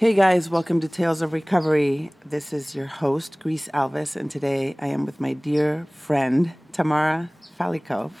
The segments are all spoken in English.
Hey guys, welcome to Tales of Recovery. This is your host, Grease Alvis, and today I am with my dear friend, Tamara Falicov.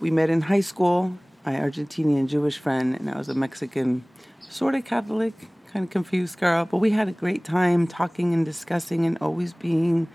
We met in high school, my Argentinian Jewish friend, and I was a Mexican, sort of Catholic, kind of confused girl, but we had a great time talking and discussing and always being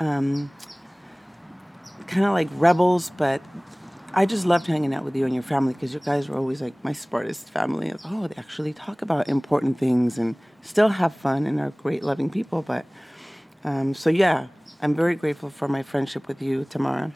um, kind of like rebels, but I just loved hanging out with you and your family because you guys were always like my smartest family. Was, oh, they actually talk about important things and still have fun and are great, loving people. But um, so yeah, I'm very grateful for my friendship with you, Tamara.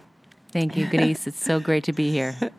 Thank you, Grace. it's so great to be here.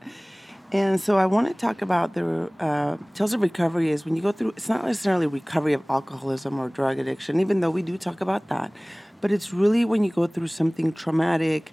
And so I want to talk about the uh, tales of recovery is when you go through. It's not necessarily recovery of alcoholism or drug addiction, even though we do talk about that. But it's really when you go through something traumatic,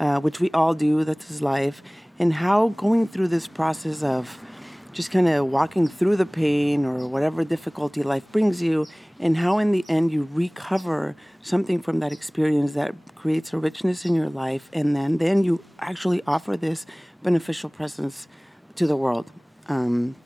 uh, which we all do. That's his life, and how going through this process of just kind of walking through the pain or whatever difficulty life brings you, and how in the end you recover something from that experience that creates a richness in your life, and then then you actually offer this beneficial presence to the world um,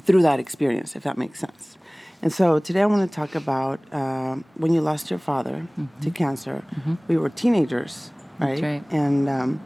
through that experience, if that makes sense. And so today I want to talk about uh, when you lost your father mm-hmm. to cancer. Mm-hmm. We were teenagers, right? right. And um,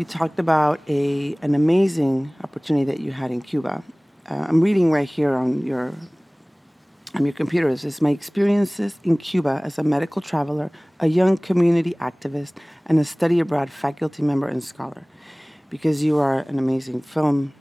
you talked about a an amazing opportunity that you had in Cuba. Uh, I'm reading right here on your on your computer. This is my experiences in Cuba as a medical traveler, a young community activist, and a study abroad faculty member and scholar. Because you are an amazing film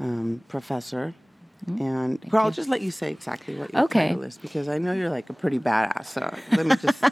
um, professor. Mm, and well, I'll just let you say exactly what your okay. title is because I know you're like a pretty badass. So let me just.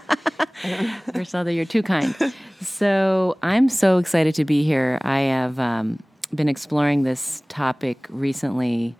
Griselda, you're too kind. So I'm so excited to be here. I have um, been exploring this topic recently,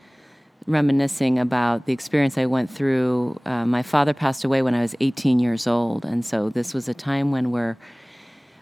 reminiscing about the experience I went through. Uh, my father passed away when I was 18 years old, and so this was a time when we're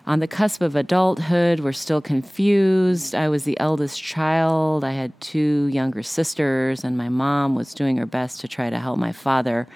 on the cusp of adulthood. We're still confused. I was the eldest child. I had two younger sisters, and my mom was doing her best to try to help my father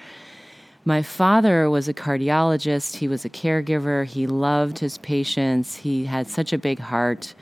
my father was a cardiologist, he was a caregiver, he loved his patients, he had such a big heart,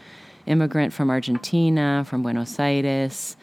immigrant from Argentina, from Buenos Aires.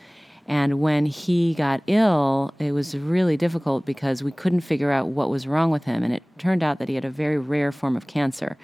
And when he got ill, it was really difficult because we couldn't figure out what was wrong with him. And it turned out that he had a very rare form of cancer.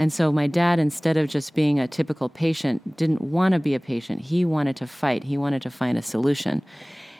And so my dad, instead of just being a typical patient, didn't want to be a patient. He wanted to fight, he wanted to find a solution.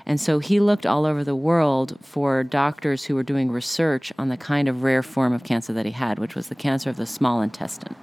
And so he looked all over the world for doctors who were doing research on the kind of rare form of cancer that he had, which was the cancer of the small intestine.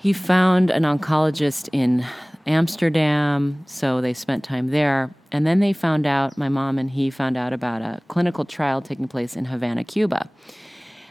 He found an oncologist in Amsterdam, so they spent time there. And then they found out, my mom and he found out about a clinical trial taking place in Havana, Cuba.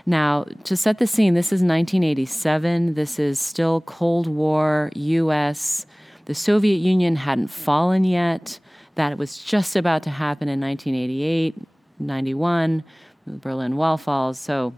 Now, to set the scene, this is 1987. This is still Cold War, US. The Soviet Union hadn't fallen yet that was just about to happen in 1988, 91, the Berlin Wall falls. So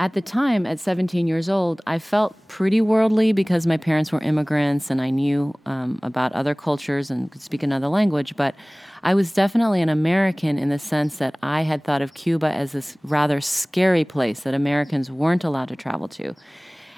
at the time, at 17 years old, I felt pretty worldly because my parents were immigrants and I knew um, about other cultures and could speak another language. But I was definitely an American in the sense that I had thought of Cuba as this rather scary place that Americans weren't allowed to travel to.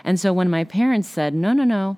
And so when my parents said, no, no, no,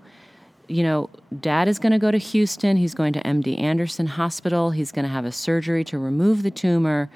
you know, dad is going to go to Houston. He's going to MD Anderson Hospital. He's going to have a surgery to remove the tumor.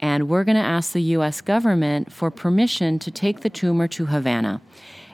And we're going to ask the U.S. government for permission to take the tumor to Havana.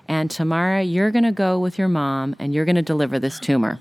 And Tamara, you're going to go with your mom and you're going to deliver this tumor.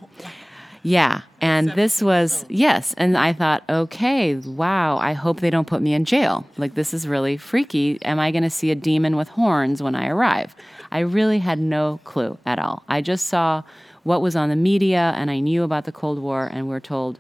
Yeah. And this was, yes. And I thought, okay, wow, I hope they don't put me in jail. Like, this is really freaky. Am I going to see a demon with horns when I arrive? I really had no clue at all. I just saw what was on the media, and I knew about the Cold War, and we're told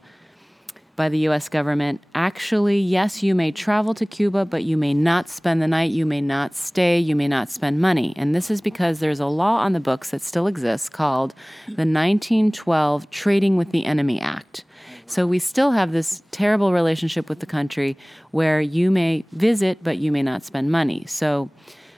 by the US government actually, yes, you may travel to Cuba, but you may not spend the night, you may not stay, you may not spend money. And this is because there's a law on the books that still exists called the 1912 Trading with the Enemy Act. So we still have this terrible relationship with the country where you may visit, but you may not spend money. So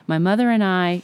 my mother and I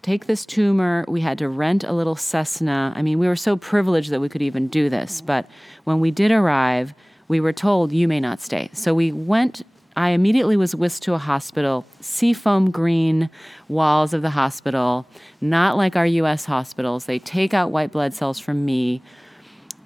take this tumor. We had to rent a little Cessna. I mean, we were so privileged that we could even do this. But when we did arrive, we were told, you may not stay. So we went. I immediately was whisked to a hospital, seafoam green walls of the hospital, not like our US hospitals. They take out white blood cells from me.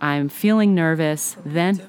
I'm feeling nervous. Then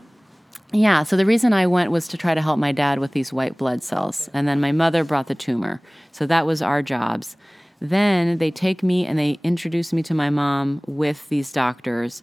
Yeah, so the reason I went was to try to help my dad with these white blood cells. And then my mother brought the tumor. So that was our jobs. Then they take me and they introduce me to my mom with these doctors.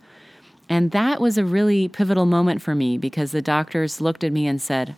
And that was a really pivotal moment for me because the doctors looked at me and said,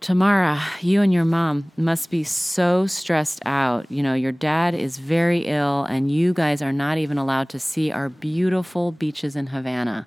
Tamara, you and your mom must be so stressed out. You know, your dad is very ill, and you guys are not even allowed to see our beautiful beaches in Havana.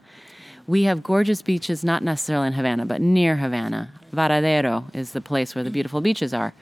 We have gorgeous beaches, not necessarily in Havana, but near Havana. Varadero is the place where the beautiful beaches are.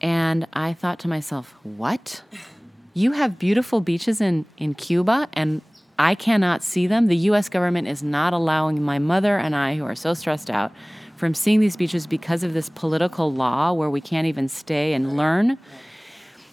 And I thought to myself, what? You have beautiful beaches in, in Cuba, and I cannot see them? The US government is not allowing my mother and I, who are so stressed out, from seeing these beaches because of this political law where we can't even stay and learn.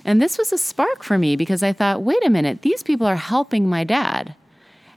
And this was a spark for me because I thought, wait a minute, these people are helping my dad.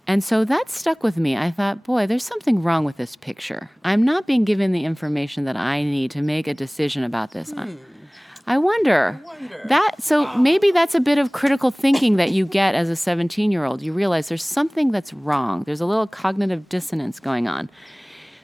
And so that stuck with me. I thought, boy, there's something wrong with this picture. I'm not being given the information that I need to make a decision about this. Hmm. I wonder. I wonder. That so maybe that's a bit of critical thinking that you get as a 17-year-old. You realize there's something that's wrong. There's a little cognitive dissonance going on.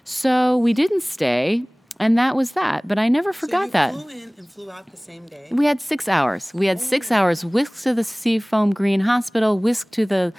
So we didn't stay, and that was that. But I never forgot so that. Flew in and flew out the same day. We had six hours. We had six oh. hours whisked to the Seafoam Green Hospital, whisked to the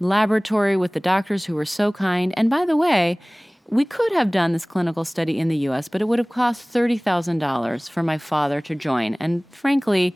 laboratory with the doctors who were so kind. And by the way, we could have done this clinical study in the US, but it would have cost $30,000 for my father to join. And frankly,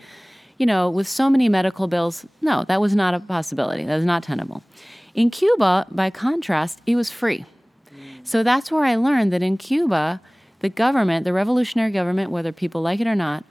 you know, with so many medical bills, no, that was not a possibility. That was not tenable. In Cuba, by contrast, it was free. So that's where I learned that in Cuba, the government, the revolutionary government, whether people like it or not,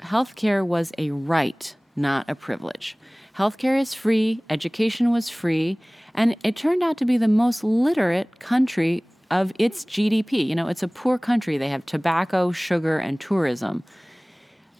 healthcare was a right, not a privilege. Healthcare is free, education was free, and it turned out to be the most literate country of its GDP. You know, it's a poor country. They have tobacco, sugar, and tourism.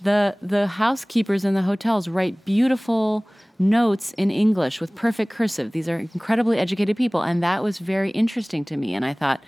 The the housekeepers in the hotels write beautiful notes in English with perfect cursive. These are incredibly educated people. And that was very interesting to me. And I thought,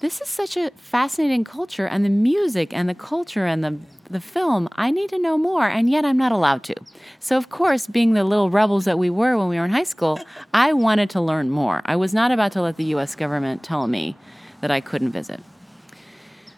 this is such a fascinating culture and the music and the culture and the the film. I need to know more and yet i'm not allowed to. So of course being the little rebels that we were when we were in high school i wanted to learn more. I was not about to let the us government tell me that i couldn't visit.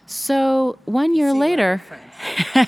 So one year See later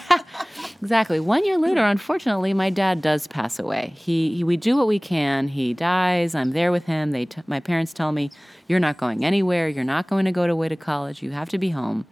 Exactly. One year later, unfortunately, my dad does pass away. He, he we do what we can. He dies. I'm there with him. They t- my parents tell me, "You're not going anywhere. You're not going to go away to college. You have to be home."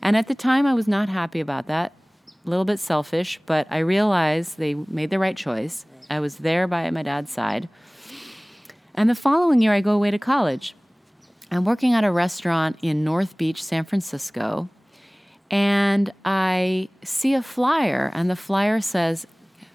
And at the time, I was not happy about that. A little bit selfish, but I realized they made the right choice. I was there by my dad's side. And the following year, I go away to college. I'm working at a restaurant in North Beach, San Francisco and I see a flyer, and the flyer says,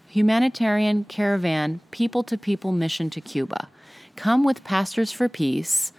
Humanitarian Caravan People to People Mission to Cuba. Come with Pastors for Peace,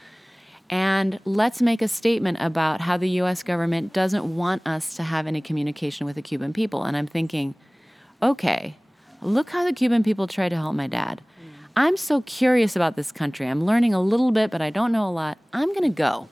and let's make a statement about how the US government doesn't want us to have any communication with the Cuban people. And I'm thinking, okay, look how the Cuban people try to help my dad. Mm. I'm so curious about this country. I'm learning a little bit, but I don't know a lot. I'm going to go.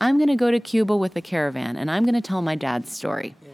I'm going to go to Cuba with a caravan and I'm going to tell my dad's story. Yeah.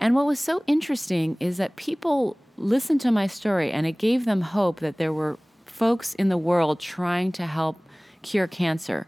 And what was so interesting is that people listened to my story and it gave them hope that there were folks in the world trying to help cure cancer.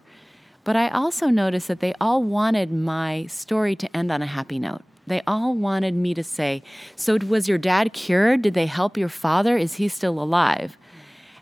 But I also noticed that they all wanted my story to end on a happy note. They all wanted me to say, So, was your dad cured? Did they help your father? Is he still alive?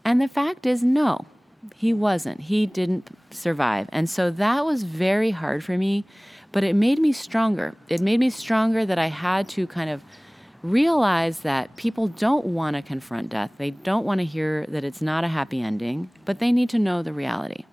And the fact is, no. He wasn't. He didn't survive. And so that was very hard for me, but it made me stronger. It made me stronger that I had to kind of realize that people don't want to confront death. They don't want to hear that it's not a happy ending, but they need to know the reality.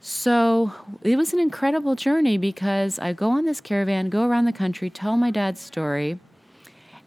So it was an incredible journey because I go on this caravan, go around the country, tell my dad's story.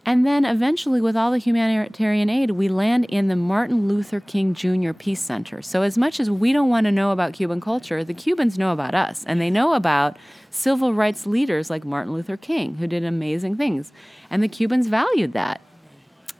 And then eventually, with all the humanitarian aid, we land in the Martin Luther King Jr. Peace Center. So, as much as we don't want to know about Cuban culture, the Cubans know about us, and they know about civil rights leaders like Martin Luther King, who did amazing things. And the Cubans valued that.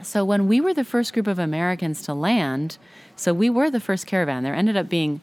So, when we were the first group of Americans to land, so we were the first caravan, there ended up being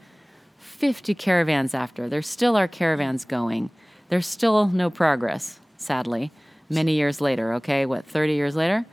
50 caravans after. There still are caravans going. There's still no progress, sadly many years later, okay? What, 30 years later?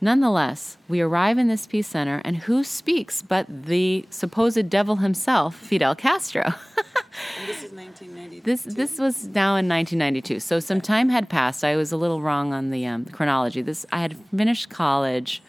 Nonetheless, we arrive in this peace center, and who speaks but the supposed devil himself, Fidel Castro? this is 1992. This this was now in 1992. So some time had passed. I was a little wrong on the um, chronology. This I had finished college.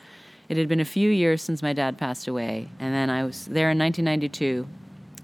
It had been a few years since my dad passed away, and then I was there in 1992,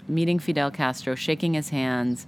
meeting Fidel Castro, shaking his hands,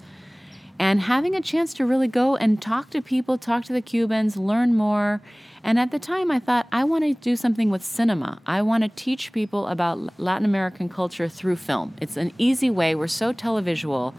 and having a chance to really go and talk to people, talk to the Cubans, learn more. And at the time, I thought, I want to do something with cinema. I want to teach people about Latin American culture through film. It's an easy way. We're so televisual.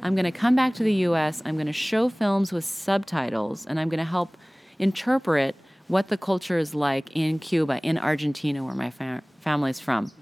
I'm going to come back to the US, I'm going to show films with subtitles, and I'm going to help interpret what the culture is like in Cuba, in Argentina, where my fam- family's from.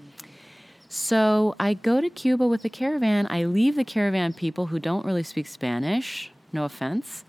So I go to Cuba with the caravan. I leave the caravan people who don't really speak Spanish, no offense.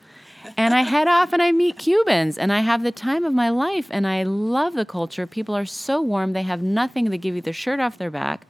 And I head off and I meet Cubans and I have the time of my life and I love the culture. People are so warm, they have nothing, they give you the shirt off their back.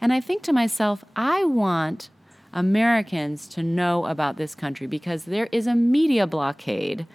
And I think to myself, I want Americans to know about this country because there is a media blockade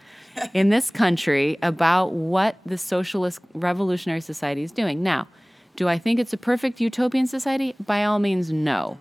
in this country about what the socialist revolutionary society is doing. Now, do I think it's a perfect utopian society? By all means, no.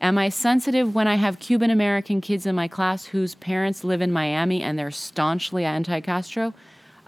Am I sensitive when I have Cuban American kids in my class whose parents live in Miami and they're staunchly anti Castro?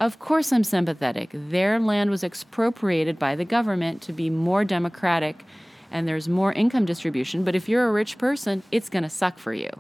Of course, I'm sympathetic. Their land was expropriated by the government to be more democratic and there's more income distribution. But if you're a rich person, it's going to suck for you.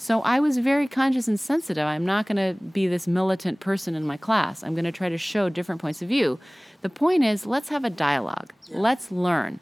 So I was very conscious and sensitive. I'm not going to be this militant person in my class. I'm going to try to show different points of view. The point is, let's have a dialogue. Yeah. Let's learn.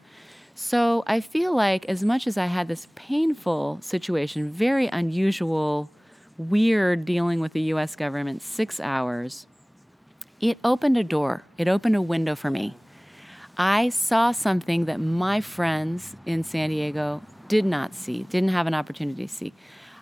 So I feel like, as much as I had this painful situation, very unusual, weird dealing with the US government, six hours, it opened a door, it opened a window for me. I saw something that my friends in San Diego did not see, didn't have an opportunity to see.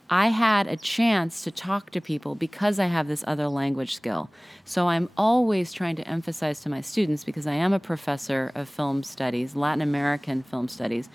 I had a chance to talk to people because I have this other language skill. So I'm always trying to emphasize to my students, because I am a professor of film studies, Latin American film studies.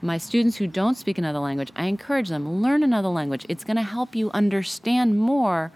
My students who don't speak another language, I encourage them learn another language. It's going to help you understand more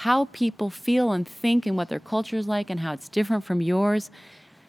how people feel and think and what their culture is like and how it's different from yours.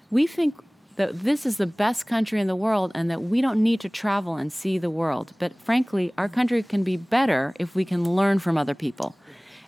We think that this is the best country in the world and that we don't need to travel and see the world. But frankly, our country can be better if we can learn from other people.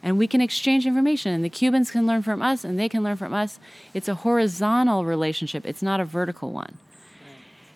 And we can exchange information, and the Cubans can learn from us, and they can learn from us. It's a horizontal relationship, it's not a vertical one.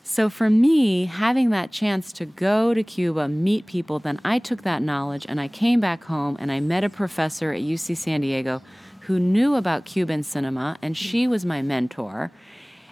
So for me, having that chance to go to Cuba, meet people, then I took that knowledge and I came back home and I met a professor at UC San Diego who knew about Cuban cinema, and she was my mentor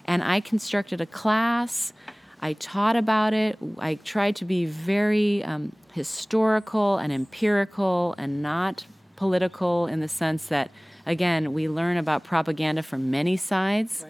and I constructed a class. I taught about it. I tried to be very um, historical and empirical and not political in the sense that, again, we learn about propaganda from many sides.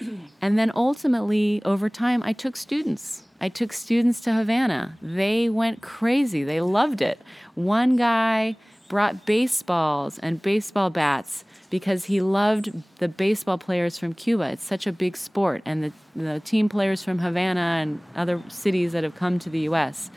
Right. and then ultimately, over time, I took students. I took students to Havana. They went crazy. They loved it. One guy brought baseballs and baseball bats because he loved the baseball players from Cuba. It's such a big sport, and the, the team players from Havana and other cities that have come to the U.S.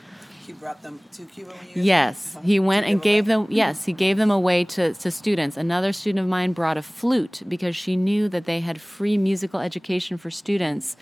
He brought them to Cuba. yes, he went and gave them. Yes, he gave them away to, to students. Another student of mine brought a flute because she knew that they had free musical education for students.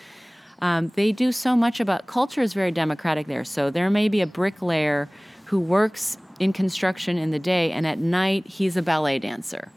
Um, they do so much about culture is very democratic there. So there may be a bricklayer who works in construction in the day, and at night he's a ballet dancer.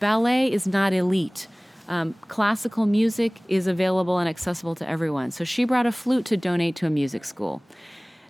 Ballet is not elite. Um, classical music is available and accessible to everyone. So she brought a flute to donate to a music school.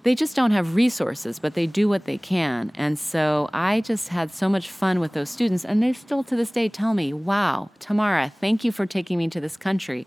They just don't have resources, but they do what they can. And so I just had so much fun with those students. And they still to this day tell me, wow, Tamara, thank you for taking me to this country.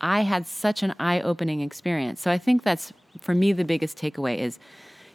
I had such an eye opening experience. So I think that's, for me, the biggest takeaway is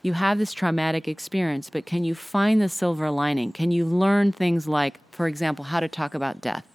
you have this traumatic experience, but can you find the silver lining? Can you learn things like, for example, how to talk about death,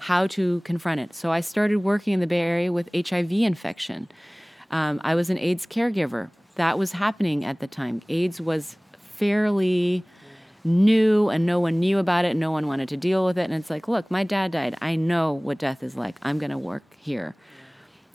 how to confront it? So I started working in the Bay Area with HIV infection. Um, I was an AIDS caregiver. That was happening at the time. AIDS was fairly new and no one knew about it. No one wanted to deal with it. And it's like, look, my dad died. I know what death is like. I'm going to work here.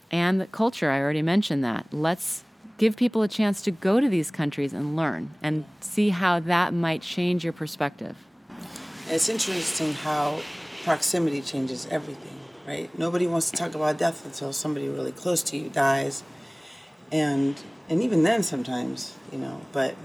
And the culture, I already mentioned that. Let's give people a chance to go to these countries and learn and see how that might change your perspective. It's interesting how proximity changes everything, right? Nobody wants to talk about death until somebody really close to you dies. And and even then sometimes, you know, but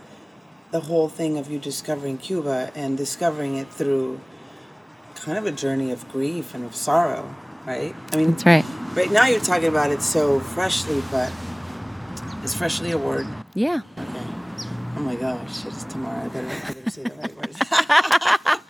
the whole thing of you discovering Cuba and discovering it through kind of a journey of grief and of sorrow, right? I mean, That's right. right now you're talking about it so freshly, but is freshly a word? Yeah. Okay. Oh my gosh, it's Tamara. I better, I better say the right words.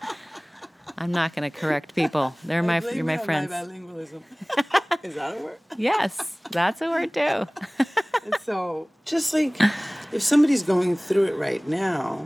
I'm not going to correct people. They're my you're my friends. bilingualism. is that a word? yes, that's a word too. So, just like if somebody's going through it right now,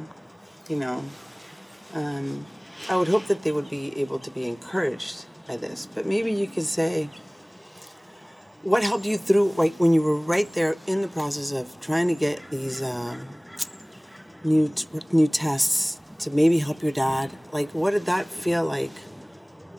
you know, um, I would hope that they would be able to be encouraged by this. But maybe you could say, what helped you through, like when you were right there in the process of trying to get these um, new new tests to maybe help your dad? Like, what did that feel like?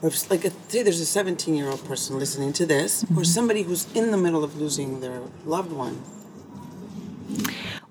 Or if, like, a, say there's a 17 year old person listening to this, or somebody who's in the middle of losing their loved one.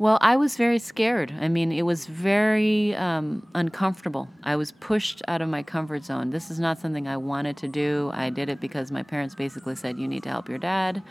Well, I was very scared. I mean, it was very um, uncomfortable. I was pushed out of my comfort zone. This is not something I wanted to do. I did it because my parents basically said, you need to help your dad.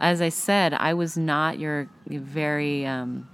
As I said, I was not your very um,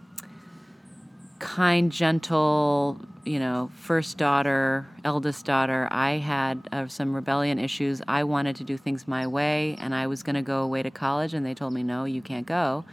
kind, gentle, you know, first daughter, eldest daughter. I had uh, some rebellion issues. I wanted to do things my way, and I was going to go away to college, and they told me, no, you can't go.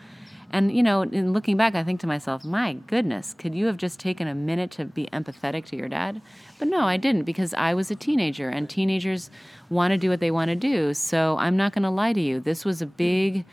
And, you know, in looking back, I think to myself, my goodness, could you have just taken a minute to be empathetic to your dad? But no, I didn't because I was a teenager and teenagers want to do what they want to do. So I'm not going to lie to you. This was a big,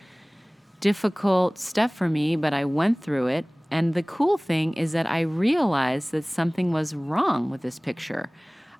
difficult step for me, but I went through it. And the cool thing is that I realized that something was wrong with this picture.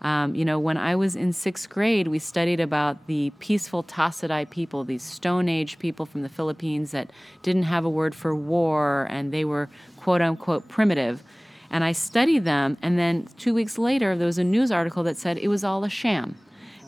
Um, you know, when I was in sixth grade, we studied about the peaceful Tasaday people, these Stone Age people from the Philippines that didn't have a word for war and they were quote unquote primitive. And I studied them, and then two weeks later, there was a news article that said it was all a sham.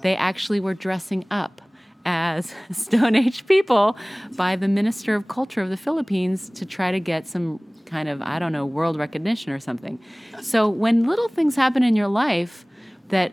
They actually were dressing up as Stone Age people by the Minister of Culture of the Philippines to try to get some kind of, I don't know, world recognition or something. So when little things happen in your life, that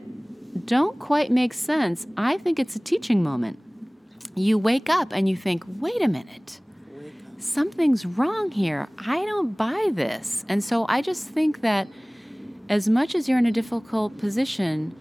don't quite make sense, I think it's a teaching moment. You wake up and you think, wait a minute, something's wrong here. I don't buy this. And so I just think that as much as you're in a difficult position,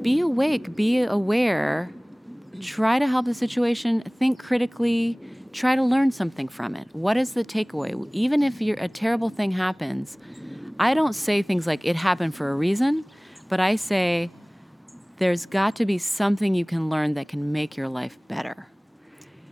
be awake, be aware, try to help the situation, think critically, try to learn something from it. What is the takeaway? Even if a terrible thing happens, I don't say things like it happened for a reason, but I say there's got to be something you can learn that can make your life better.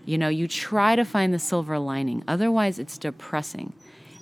You know, you try to find the silver lining, otherwise, it's depressing.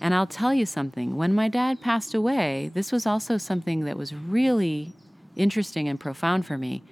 And I'll tell you something when my dad passed away, this was also something that was really interesting and profound for me.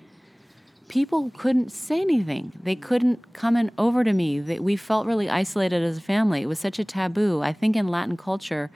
People couldn't say anything. They couldn't come and over to me. We felt really isolated as a family. It was such a taboo. I think in Latin culture,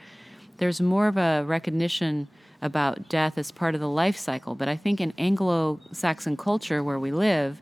there's more of a recognition about death as part of the life cycle. But I think in Anglo Saxon culture where we live,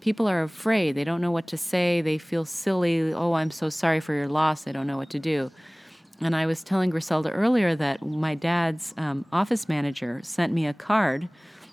people are afraid. They don't know what to say. They feel silly. Oh, I'm so sorry for your loss. They don't know what to do. And I was telling Griselda earlier that my dad's um, office manager sent me a card.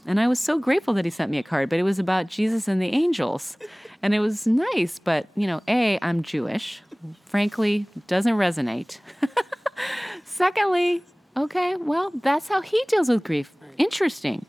And I was so grateful that he sent me a card, but it was about Jesus and the angels. And it was nice, but, you know, A, I'm Jewish. Frankly, doesn't resonate. Secondly, okay, well, that's how he deals with grief. Interesting.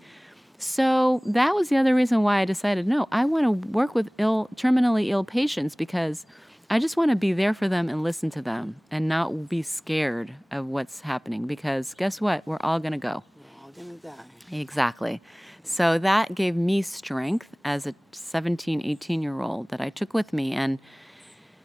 So that was the other reason why I decided no, I want to work with ill, terminally ill patients because I just want to be there for them and listen to them and not be scared of what's happening because guess what? We're all going to go. We're all gonna die. Exactly. So that gave me strength as a 17, 18 year old that I took with me. And,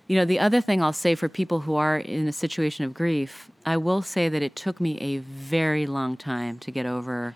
you know, the other thing I'll say for people who are in a situation of grief, I will say that it took me a very long time to get over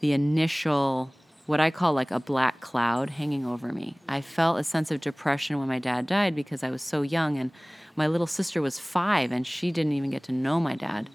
the initial, what I call like a black cloud hanging over me. I felt a sense of depression when my dad died because I was so young and my little sister was five and she didn't even get to know my dad.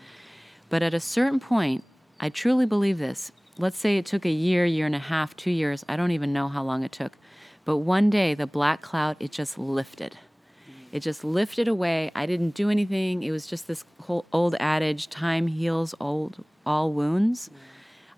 But at a certain point, I truly believe this. Let's say it took a year, year and a half, two years. I don't even know how long it took. But one day, the black cloud, it just lifted. It just lifted away. I didn't do anything. It was just this whole old adage time heals old, all wounds.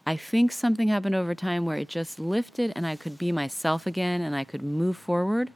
I think something happened over time where it just lifted and I could be myself again and I could move forward.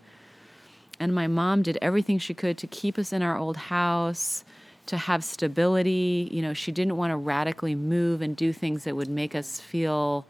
And my mom did everything she could to keep us in our old house, to have stability. You know, she didn't want to radically move and do things that would make us feel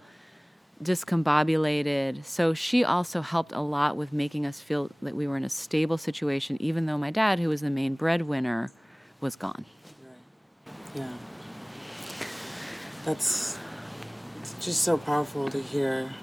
discombobulated. So she also helped a lot with making us feel that we were in a stable situation, even though my dad, who was the main breadwinner, was gone. Yeah. That's it's just so powerful to hear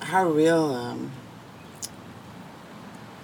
how real um,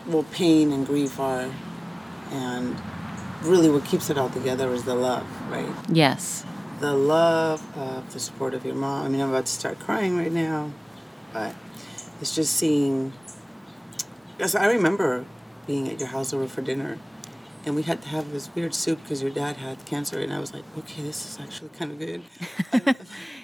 well pain and grief are and really what keeps it all together is the love, right? Yes. The love of the support of your mom. I mean I'm about to start crying right now, but it's just seeing because I remember being at your house over for dinner and we had to have this weird soup because your dad had cancer, and I was like, okay, this is actually kind of good.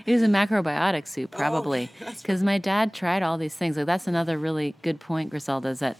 it was a macrobiotic soup, oh, probably, because oh, my dad tried all these things. Like that's another really good point, Griselda, is that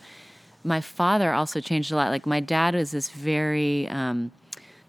my father also changed a lot. Like my dad was this very um,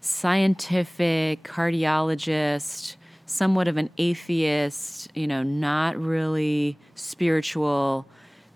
scientific cardiologist, somewhat of an atheist, you know, not really spiritual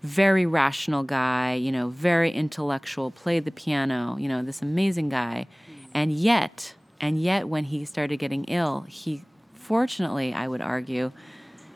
very rational guy, you know, very intellectual, played the piano, you know, this amazing guy. Mm. And yet, and yet when he started getting ill, he fortunately, I would argue,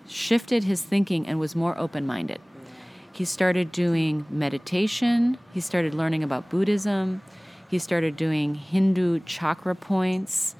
shifted his thinking and was more open-minded. Mm. He started doing meditation, he started learning about Buddhism, he started doing Hindu chakra points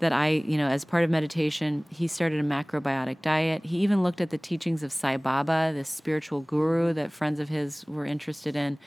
that I, you know, as part of meditation, he started a macrobiotic diet. He even looked at the teachings of Sai Baba, this spiritual guru that friends of his were interested in.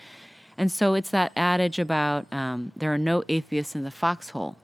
And so it's that adage about um, there are no atheists in the foxhole.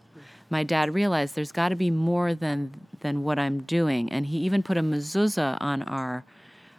My dad realized there's got to be more than than what I'm doing, and he even put a mezuzah on our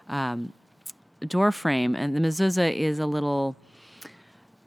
um, door frame. And the mezuzah is a little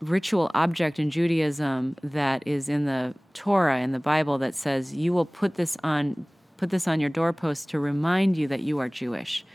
ritual object in Judaism that is in the Torah in the Bible that says you will put this on put this on your doorpost to remind you that you are Jewish.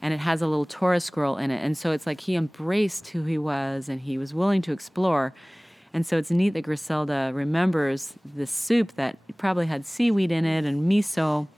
And it has a little Torah scroll in it. And so it's like he embraced who he was and he was willing to explore. And so it's neat that Griselda remembers this soup that probably had seaweed in it and miso.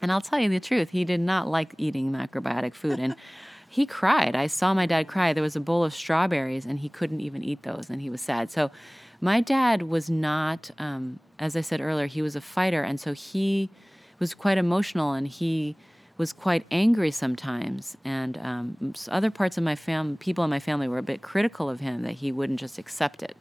And I'll tell you the truth, he did not like eating macrobiotic food. And he cried. I saw my dad cry. There was a bowl of strawberries, and he couldn't even eat those, and he was sad. So, my dad was not, um, as I said earlier, he was a fighter, and so he was quite emotional, and he was quite angry sometimes. And um, other parts of my family, people in my family, were a bit critical of him that he wouldn't just accept it.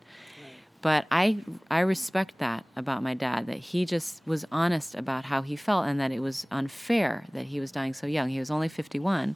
But I, I respect that about my dad that he just was honest about how he felt and that it was unfair that he was dying so young. He was only 51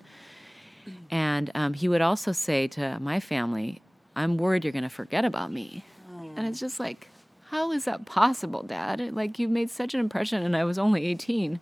and um, he would also say to my family, I'm worried you're going to forget about me. Oh. And it's just like, how is that possible, Dad? Like, you've made such an impression, and I was only 18.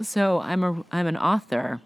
So I'm, a, I'm an author,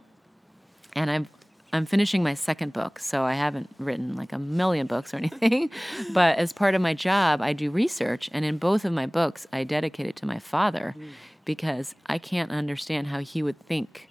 and I'm, I'm finishing my second book. So I haven't written like a million books or anything. but as part of my job, I do research. And in both of my books, I dedicate it to my father mm. because I can't understand how he would think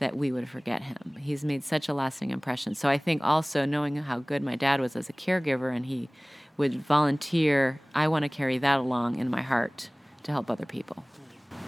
that we would forget him. He's made such a lasting impression. So I think also knowing how good my dad was as a caregiver and he would volunteer, I want to carry that along in my heart to help other people.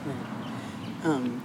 Right. Um,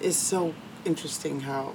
it's so interesting how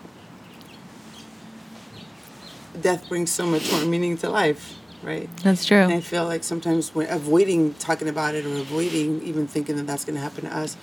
death brings so much more meaning to life, right? That's true. And I feel like sometimes when avoiding talking about it or avoiding even thinking that that's going to happen to us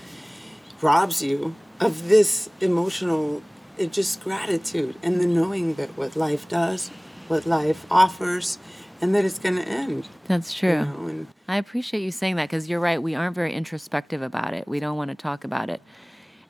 robs you of this emotional it just gratitude and the knowing that what life does what life offers and that it's going to end. That's true. you know, and, i appreciate you saying that because you're right we aren't very introspective about it. We don't want to talk about it.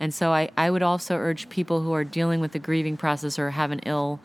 And so I, I would also urge people who are dealing with the grieving process or have an ill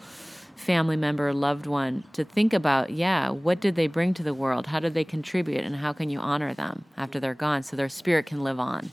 family member loved one to think about yeah what did they bring to the world? How did they contribute? And how can you honor them after they're gone so their spirit can live on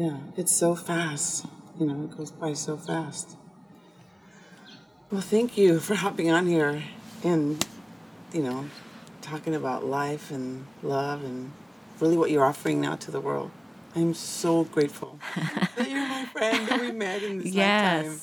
yeah, it's so fast. You know, it goes by so fast. Well, thank you for hopping on here and, you know, talking about life and love and really what you're offering now to the world. I'm so grateful that you're my friend that we met in this yes. lifetime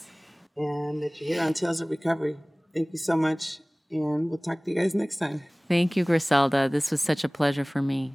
and that you're here on Tales of Recovery. Thank you so much, and we'll talk to you guys next time. Thank you, Griselda. This was such a pleasure for me.